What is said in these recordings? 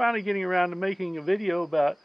finally getting around to making a video about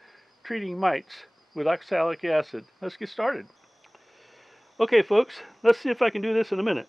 treating mites with oxalic acid. Let's get started. Okay folks, let's see if I can do this in a minute.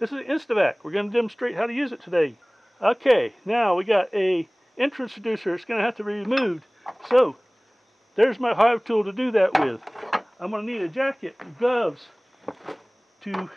This is InstantVap. We're going to demonstrate how to use it today. Okay, now we got a entrance reducer. It's going to have to be removed. So, there's my hive tool to do that with. I'm going to need a jacket gloves to...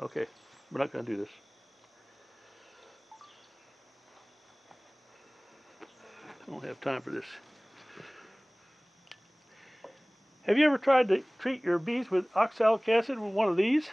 Okay, we're not going to do this. I don't have time for this. Have you ever tried to treat your bees with oxalic acid with one of these?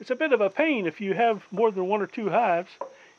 It's a bit of a pain if you have more than one or two hives.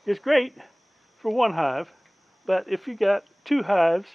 It's great for one hive, but if you got two hives,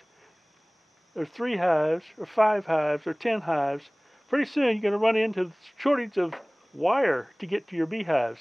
or three hives, or five hives, or ten hives, pretty soon you're going to run into the shortage of wire to get to your beehives.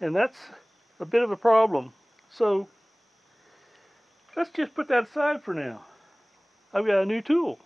And that's a bit of a problem. So let's just put that aside for now. I've got a new tool.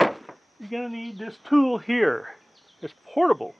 You're going to need this tool here. It's portable.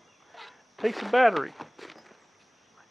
Takes a battery.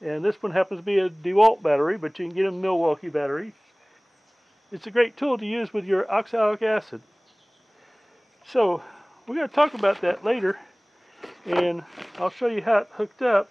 And this one happens to be a DeWalt battery, but you can get a Milwaukee battery. It's a great tool to use with your oxalic acid. So, we're going to talk about that later, and I'll show you how it hooked up.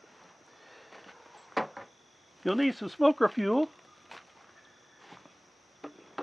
You'll need some smoker fuel,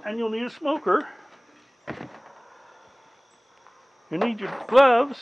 and you'll need a smoker. You need your gloves,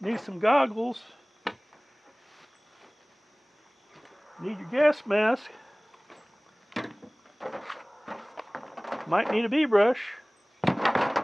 need some goggles, need your gas mask, might need a bee brush,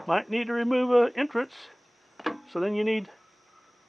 might need to remove an entrance, so then you need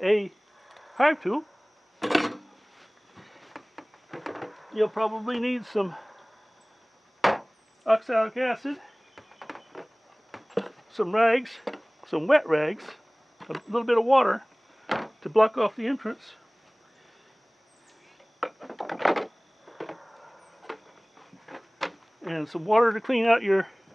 a hive tool. You'll probably need some oxalic acid, some rags, some wet rags, a little bit of water to block off the entrance. And some water to clean out your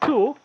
tool.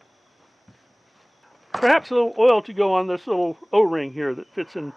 Perhaps a little oil to go on this little O-ring here that fits in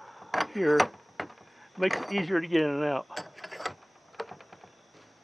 here. Makes it easier to get in and out.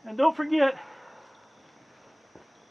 And don't forget,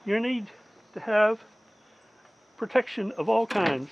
you need to have protection of all kinds.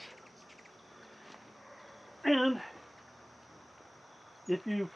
And if you've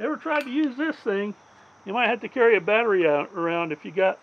ever tried to use this thing, you might have to carry a battery out around if you got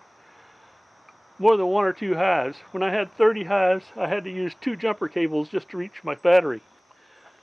more than one or two hives. When I had 30 hives, I had to use two jumper cables just to reach my battery.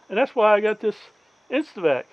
And that's why I got this InstantVap.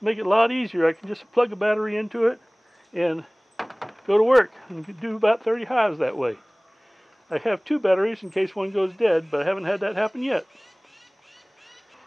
Make it a lot easier. I can just plug a battery into it and go to work and do about 30 hives that way. I have two batteries in case one goes dead, but I haven't had that happen yet.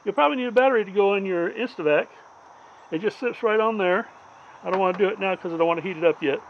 You'll probably need a battery to go in your InstantVap. It just sits right on there. I don't want to do it now because I don't want to heat it up yet.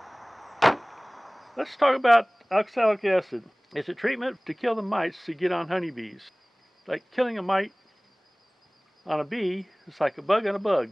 Let's talk about oxalic acid. It's a treatment to kill the mites to get on honeybees. Like killing a mite on a bee, it's like a bug on a bug.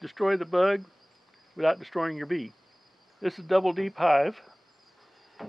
Destroy the bug without destroying your bee. This is a double deep hive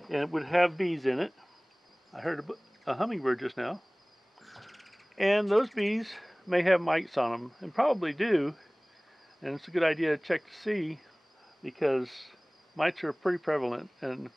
and it would have bees in it. I heard a, a hummingbird just now. And those bees may have mites on them, and probably do. And it's a good idea to check to see because mites are pretty prevalent and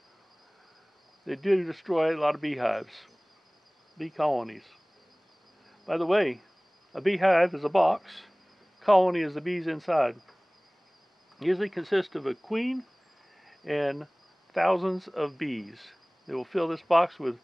they do destroy a lot of beehives, bee colonies. By the way, a beehive is a box, colony is the bees inside. Usually consists of a queen and thousands of bees. They will fill this box with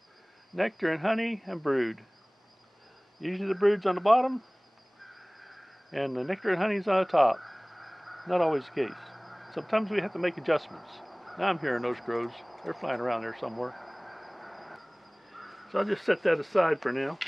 nectar and honey and brood. Usually the brood's on the bottom and the nectar and honey's on the top. Not always the case. Sometimes we have to make adjustments. Now I'm hearing those crows. They're flying around there somewhere. So I'll just set that aside for now.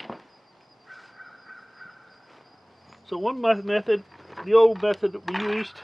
So one method, the old method that we used,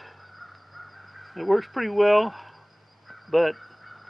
it works pretty well, but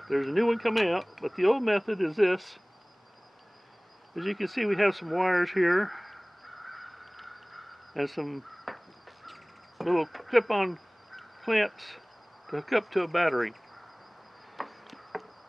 there's a new one coming out. But the old method is this. As you can see, we have some wires here and some little clip-on clamps to hook up to a battery.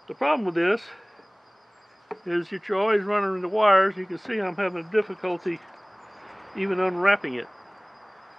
The problem with this is that you're always running the wires. You can see I'm having difficulty even unwrapping it.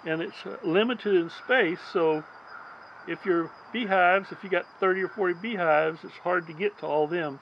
and it's uh, limited in space. So if your beehives, if you got 30 or 40 beehives, it's hard to get to all them.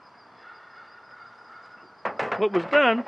What was done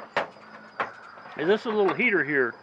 is this is a little heater here.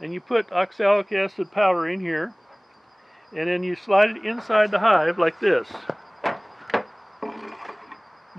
And you put oxalic acid powder in here, and then you slide it inside the hive like this.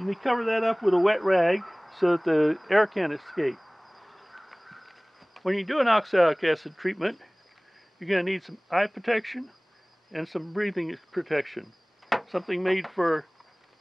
And you cover that up with a wet rag so that the air can't escape. When you do an oxalic acid treatment, you're going to need some eye protection and some breathing protection. Something made for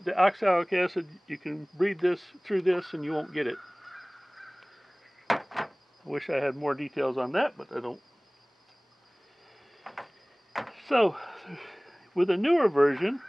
the oxalic acid, you can breathe this through this and you won't get it. I wish I had more details on that, but I don't. So, with a newer version,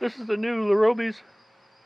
this is the new Lorobis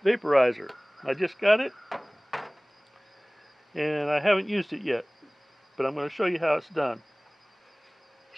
vaporizer. I just got it, and I haven't used it yet, but I'm going to show you how it's done.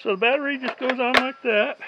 So the battery just goes on like that.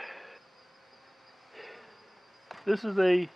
This is a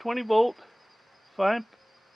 20 volt 5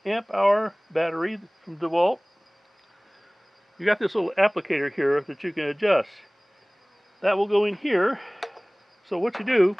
amp hour battery from DeWalt. You got this little applicator here that you can adjust. That will go in here. So what you do,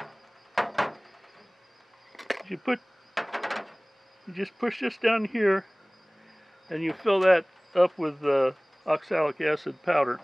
is you put, you just push this down here and you fill that up with uh, oxalic acid powder.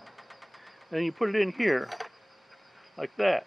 And you put it in here, like that.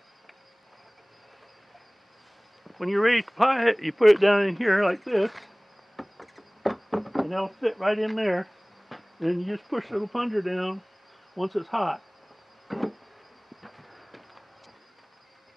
When you're ready to apply it, you put it down in here like this, and that'll fit right in there. And then you just push the little plunger down once it's hot.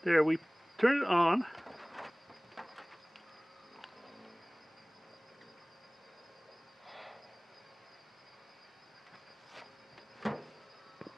There, we turn it on.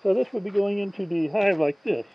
So this would be going into the hive like this.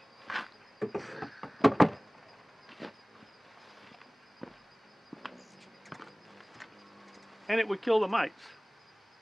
And it would kill the mites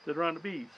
that are on the bees.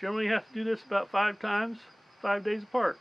Generally you have to do this about five times, five days apart.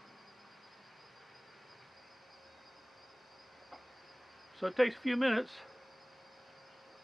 So it takes a few minutes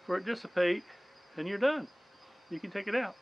for it to dissipate and you're done. You can take it out.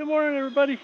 Good morning, everybody.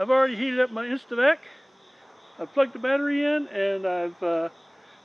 I've already heated up my InstantVap. I've plugged the battery in and I've uh,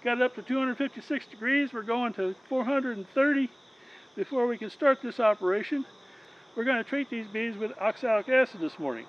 got it up to 256 degrees. We're going to 430 before we can start this operation. We're going to treat these bees with oxalic acid this morning.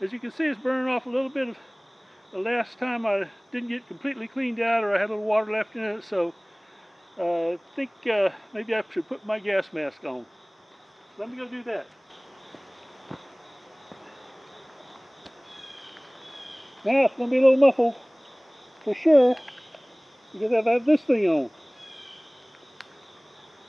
As you can see, it's burning off a little bit of the last time I didn't get completely cleaned out or I had a little water left in it, so uh, I think uh, maybe I should put my gas mask on. Let me go do that. Now it's going to be a little muffled for sure because I've had this thing on.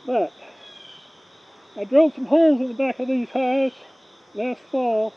But I drove some holes in the back of these hives last fall,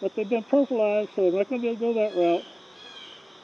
but they've been propolised, so I'm not going to be able to go that route.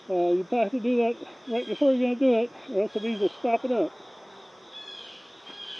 Uh, you have to do that right before you're going to do it, or else the bees will stop it up.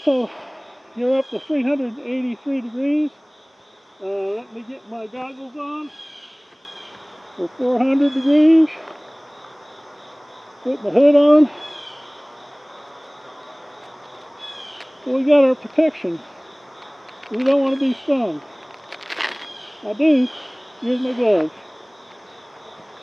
So you're up to 383 degrees. Uh, let me get my goggles on for 400 degrees. Put my hood on. We got our protection. We don't want to be stung. I do. Here's my gloves.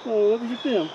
So let me get them.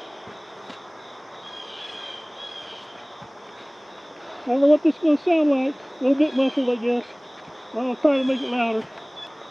I don't know what this is going to sound like. A little bit muffled, I guess. I'll try to make it louder.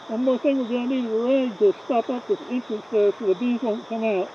One more thing we're going to need a rag to stop up this entrance there so the bees won't come out.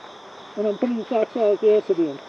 And I'm putting this oxalic acid in.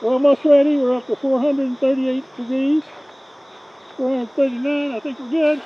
We're almost ready. We're up to 438 degrees. 439, I think we're good.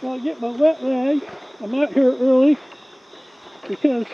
So I get my wet rag. I'm out here early because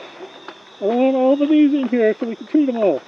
I want all the bees in here so we can treat them all.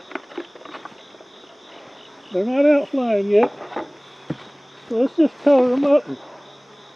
They're not out flying yet. So let's just cover them up and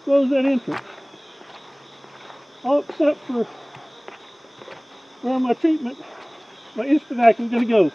close that entrance. All except for where my treatment, my InstantVap is going to go.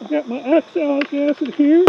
I've got my oxalic acid here.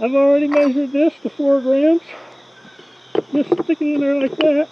I've already measured this to four grams. Just stick it in there like that.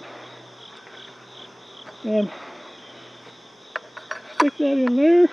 And stick that in there.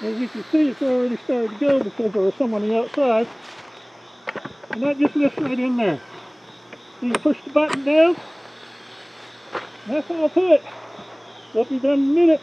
As you can see, it's already started to go because there was some on the outside. And that just lifts right in there. You push the button down. That's all to it. It'll be done in a minute.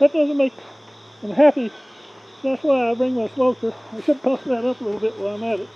That doesn't make them happy. That's why I bring my smoker. I should toss that up a little bit while I'm at it.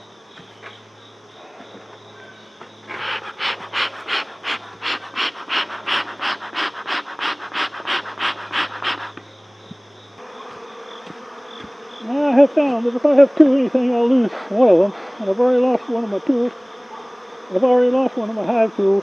Now I found that if I have two anything, I'll lose one of them. And I've already lost one of my tools. I've already lost one of my hive tools.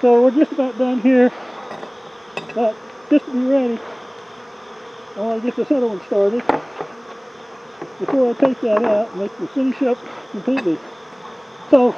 So we're just about done here. But just to be ready, I want to get this other one started before I take that out and make the finish up completely. So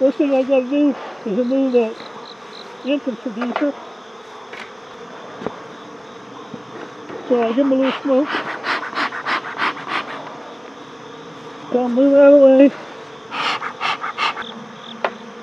first thing I got to do is remove that entrance reducer. So I'll give him a little smoke. I'll move out of the way.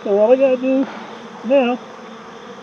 So all I gotta do now,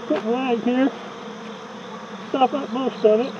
put rag here, stop up most of it.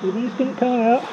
So these can't come out.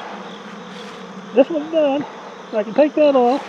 This one's done. So I can take that off.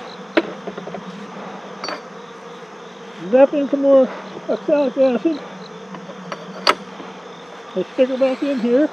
Zap in some more uh, oxalic acid. And stick it back in here.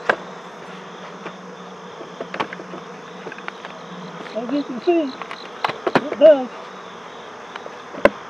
As you can see, it does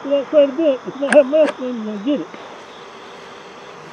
get out quite a bit. If you don't have enough, then to get it.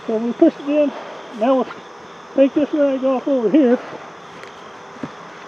So we push it in. Now we'll take this rag off over here.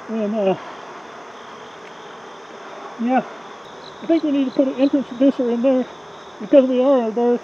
And, uh, yeah, I think we need to put an entrance reducer in there because we are on Earth.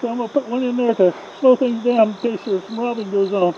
So I'm going to put one in there to slow things down in case there's some robbing goes on.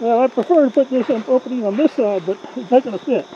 Well, I prefer to put this opening on this side, but it's not going to fit.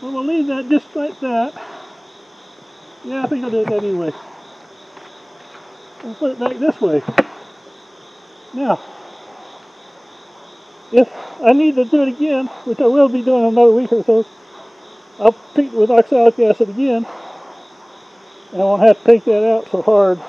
Going to leave that just like that. Yeah, I think I'll do that anyway. I'll put it back this way. Now, if I need to do it again, which I will be doing in another week or so, I'll treat it with oxalic acid again. And I won't have to take that out so hard.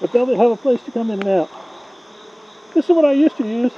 But they'll have a place to come in and out. This is what I used to use.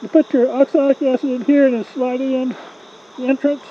You put your oxalic acid in here and then slide it in the entrance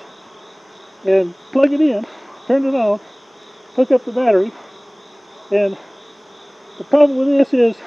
and plug it in, turn it on, hook up the battery. And the problem with this is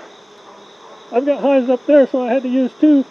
I've got hives up there so I had to use two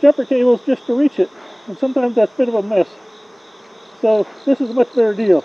jumper cables just to reach it. And sometimes that's a bit of a mess. So this is a much better deal.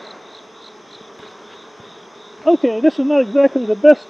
Okay, this is not exactly the best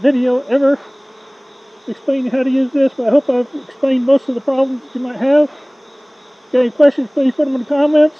video ever explaining how to use this, but I hope I've explained most of the problems that you might have. Got any questions, please put them in the comments.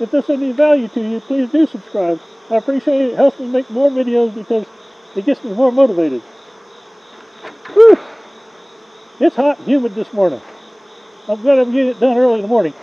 If this is any value to you, please do subscribe. I appreciate it. It helps me make more videos because it gets me more motivated. Whew. It's hot and humid this morning. I'm glad I'm getting it done early in the morning.